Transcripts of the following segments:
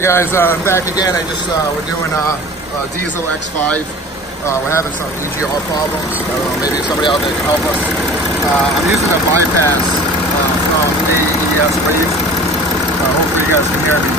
Hey guys, uh, I'm back again. I just uh, we're doing a, uh, diesel X5. Uh, we're having some EGR problems. I don't know, maybe somebody out there can help us. Uh, I'm using a bypass uh, from AES Wave. Uh, hopefully you guys can hear me.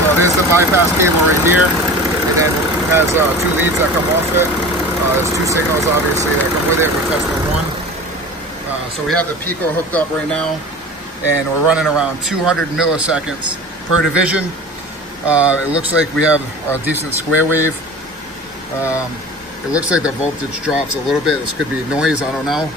So there's the bypass cable right here, and then it has uh, two leads that come off it. Uh, there's two signals obviously that come with it. We're testing one. Uh, so we have the Pico hooked up right now, and we're running around 200 milliseconds per division. Uh, it looks like we have a decent square wave. Um, it looks like the voltage drops a little bit. This could be noise, I don't know.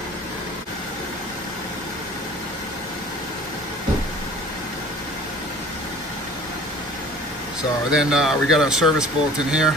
So then uh, we got a service bulletin here.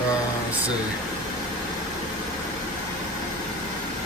Uh, let's see.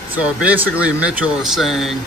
So basically Mitchell is saying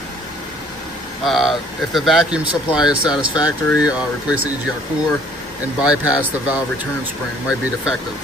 uh, if the vacuum supply is satisfactory, uh, replace the EGR cooler and bypass the valve return spring. It might be defective.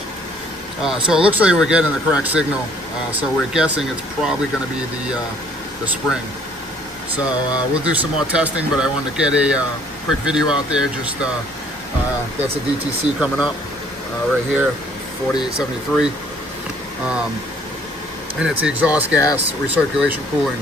Uh, so it looks like we're getting the correct signal. Uh, so we're guessing it's probably going to be the uh, the spring. So we'll do some more testing, but I wanted to get a quick video out there. Just that's a DTC coming up right here, 4873. Um, and it's the exhaust gas recirculation cooling.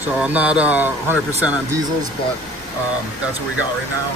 So I'm not 100% uh, on diesels, but um, that's what we got right now.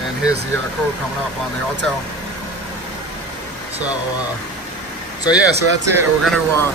And here's the uh, code coming up on the Autel. So, uh, so yeah, so that's it. We're gonna uh,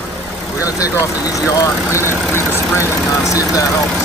we're gonna take off the EGR and clean it, clean the spring, and uh, see if that helps.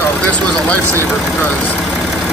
So this was a lifesaver because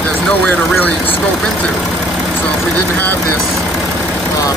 there's nowhere to really scope into. So if we didn't have this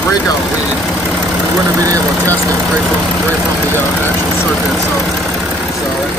breakout lead, we wouldn't have been able to test it right from right from the actual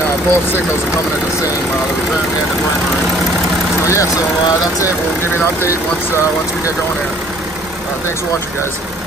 uh, both signals are coming in the same, uh, the return and the primary. So yeah, so uh, that's it. We'll give you an update once uh, once we get going here. Uh, thanks for watching, guys.